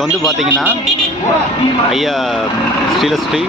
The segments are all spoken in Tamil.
இன்றைக்கி வந்து பார்த்தீங்கன்னா ஐயா ஸ்ரீலஸ்ரீ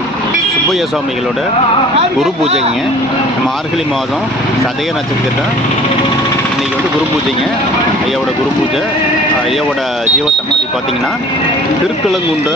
சுப்பைய சுவாமிகளோட குரு பூஜைங்க. நம்ம மார்கழி மாதம் சதய நட்சத்திரம். இன்றைக்கி வந்து குரு பூஜைங்க. ஐயாவோட குரு பூஜை. ஐயாவோட ஜீவசமாதி பார்த்தீங்கன்னா திருக்கலங்குன்ற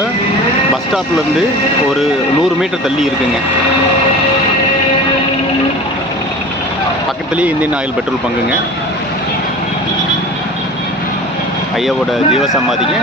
பஸ் ஸ்டாப்லேருந்து ஒரு நூறு மீட்டர் தள்ளி இருக்குங்க. பக்கத்துலேயே இந்தியன் ஆயில் பெட்ரோல் பங்குங்க. ஐயாவோட ஜீவசமாதிங்க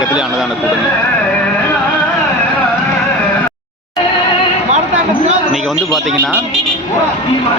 பக்கத்துலேயே அன்னதான கூட்டம். இன்னைக்கு வந்து பார்த்தீங்கன்னா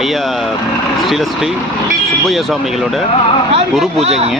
ஐயா ஸ்ரீலஸ்ரீ சுப்பைய சுவாமிகளோட குரு பூஜைங்க.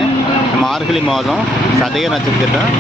நம்ம மார்கழி மாதம் சதய நட்சத்திரம்.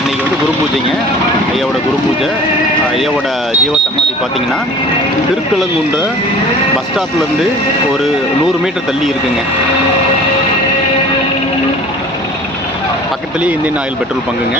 இன்னைக்கு வந்து குரு பூஜைங்க ஐயாவோட குரு பூஜை. ஐயாவோட ஜீவசமாதி பார்த்தீங்கன்னா திருக்கலங்குன்ற பஸ் ஸ்டாப்லேருந்து ஒரு நூறு மீட்டர் தள்ளி இருக்குங்க. பக்கத்துலேயே இந்தியன் ஆயில் பெட்ரோல் பங்குங்க.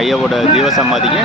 ஐயாவோட ஜீவசமாதிங்க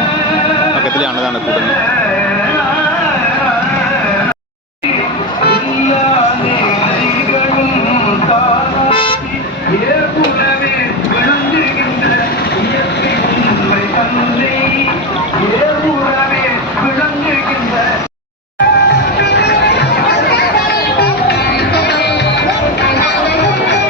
பக்கத்துலேயே அன்னதான கூடுங்க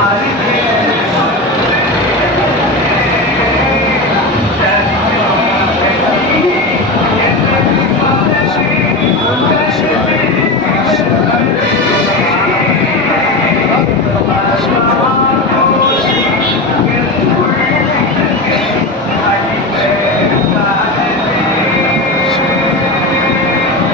Hare